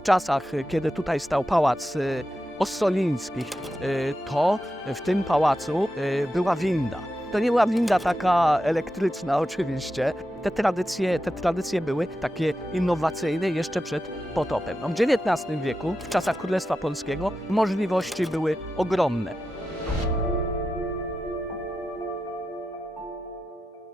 w czasach, y, kiedy tutaj stał pałac y, Ossolińskich, y, to w tym pałacu była winda. To nie była winda taka elektryczna oczywiście. Te tradycje, te tradycje były takie innowacyjne jeszcze przed potopem. No, w XIX wieku, w czasach Królestwa Polskiego, możliwości były ogromne.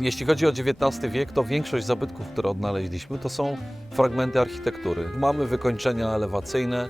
Jeśli chodzi o XIX wiek, to większość zabytków, które odnaleźliśmy, to są fragmenty architektury. Mamy wykończenia elewacyjne.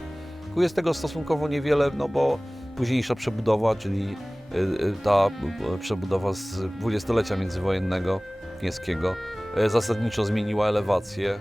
Jest tego stosunkowo niewiele, no bo późniejsza przebudowa, czyli y, y, ta y, przebudowa z dwudziestolecia międzywojennego niskiego, y, zasadniczo zmieniła elewację.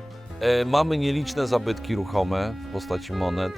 Mamy nieliczne zabytki ruchome w postaci monet,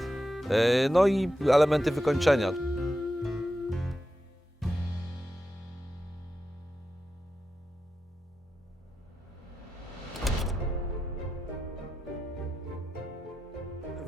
no i elementy wykończenia.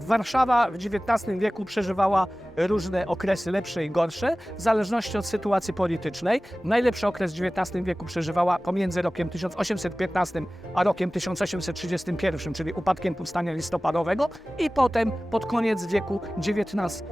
Warszawa w XIX wieku przeżywała różne okresy lepsze i gorsze, w zależności od sytuacji politycznej. Najlepszy okres w XIX wieku przeżywała pomiędzy rokiem 1815 a rokiem 1831, czyli upadkiem powstania listopadowego i potem pod koniec wieku XIX,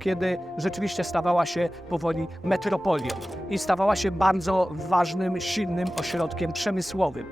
kiedy rzeczywiście stawała się powoli metropolią i stawała się bardzo ważnym, silnym ośrodkiem przemysłowym.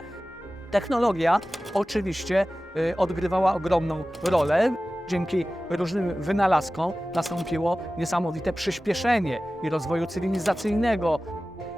Technologia oczywiście y, odgrywała ogromną rolę. Dzięki różnym wynalazkom nastąpiło niesamowite przyspieszenie i rozwoju cywilizacyjnego.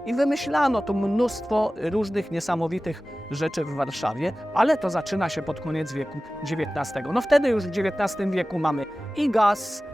I wymyślano tu mnóstwo różnych niesamowitych rzeczy w Warszawie, ale to zaczyna się pod koniec wieku XIX. No wtedy już w XIX wieku mamy i gaz,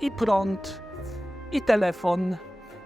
i prąd, i telefon,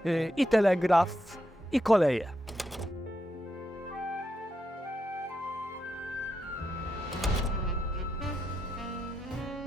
y, i telegraf, i koleje.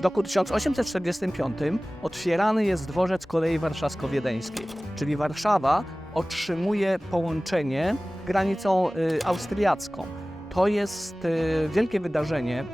Roku 1845 otwierany jest dworzec kolei warszawsko-wiedeńskiej, czyli Warszawa otrzymuje połączenie granicą y, austriacką. To jest y, wielkie wydarzenie,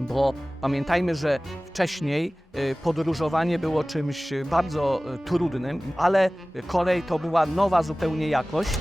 bo pamiętajmy, że wcześniej y, podróżowanie było czymś bardzo trudnym, ale kolej to była nowa zupełnie jakość.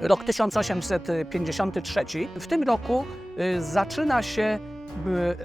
Rok 1853. W tym roku y, zaczyna się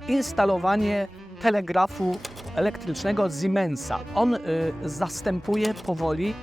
y, instalowanie telegrafu elektrycznego Siemensa. On y, zastępuje powoli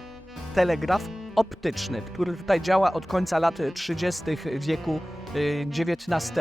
telegraf optyczny, który tutaj działa od końca lat 30. wieku y, XIX.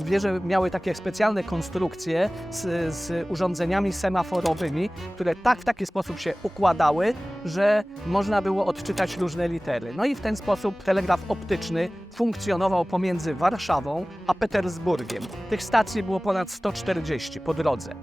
Wieże miały takie specjalne konstrukcje z, z urządzeniami semaforowymi, które tak w taki sposób się układały, że można było odczytać różne litery. No i w ten sposób telegraf optyczny funkcjonował pomiędzy Warszawą a Petersburgiem. Tych stacji było ponad 140 po drodze.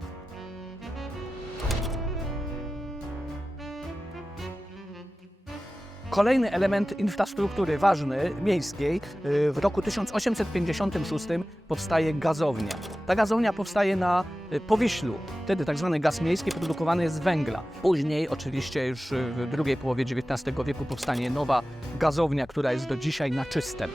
Kolejny element infrastruktury ważny, miejskiej, y, w roku 1856 powstaje gazownia. Ta gazownia powstaje na y, Powiślu. Wtedy tak zwany gaz miejski produkowany jest z węgla. Później, oczywiście już y, w drugiej połowie XIX wieku powstanie nowa gazownia, która jest do dzisiaj na czystem.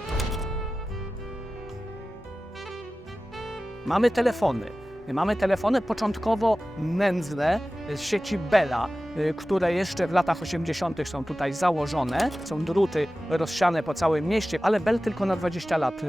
Mamy telefony. Mamy telefony początkowo nędzne z sieci Bella, y, które jeszcze w latach 80. są tutaj założone. Są druty rozsiane po całym mieście, ale Bell tylko na 20 lat y,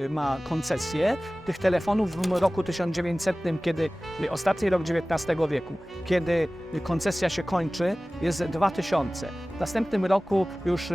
y, ma koncesję tych telefonów w roku 1900, kiedy ostatni rok XIX wieku, kiedy koncesja się kończy, jest 2000. W następnym roku już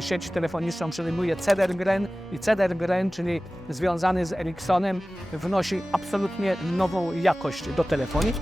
sieć telefoniczną przejmuje Cedergren i Cedergren, czyli związany z Ericssonem, wnosi absolutnie nową jakość do telefonii.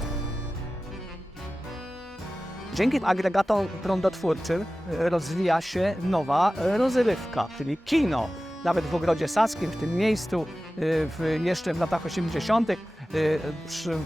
Dzięki agregatom prądotwórczym y, rozwija się nowa y, rozrywka, czyli kino. Nawet w Ogrodzie Saskim, w tym miejscu, y, w, jeszcze w latach 80. y,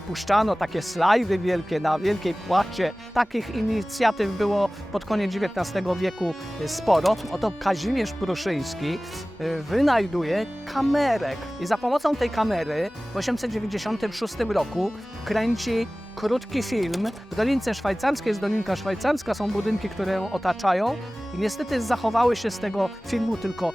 puszczano takie slajdy wielkie na wielkiej płacie. Takich inicjatyw było pod koniec XIX wieku sporo. Oto Kazimierz Pruszyński y, wynajduje kamerę i za pomocą tej kamery w 1896 roku kręci krótki film. W Dolince Szwajcarskiej jest Dolinka Szwajcarska, są budynki, które ją otaczają i niestety zachowały się z tego filmu tylko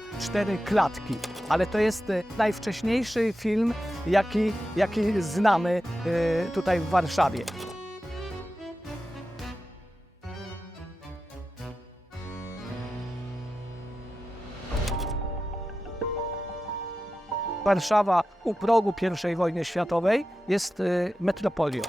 cztery klatki. Ale to jest e, najwcześniejszy film, jaki, jaki znamy e, tutaj w Warszawie. Warszawa u progu I wojny światowej jest e, metropolią.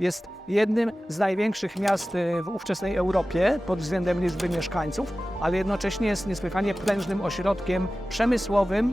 Jest jednym z największych miast e, w ówczesnej Europie pod względem liczby mieszkańców, ale jednocześnie jest niesłychanie prężnym ośrodkiem przemysłowym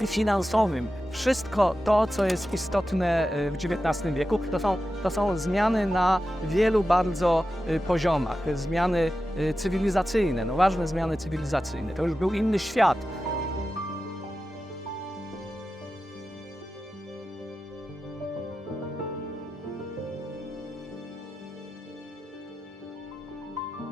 i finansowym. Wszystko to, co jest istotne e, w XIX wieku, to są, to są zmiany na wielu bardzo poziomach. Zmiany cywilizacyjne, no ważne zmiany cywilizacyjne. To już był inny świat.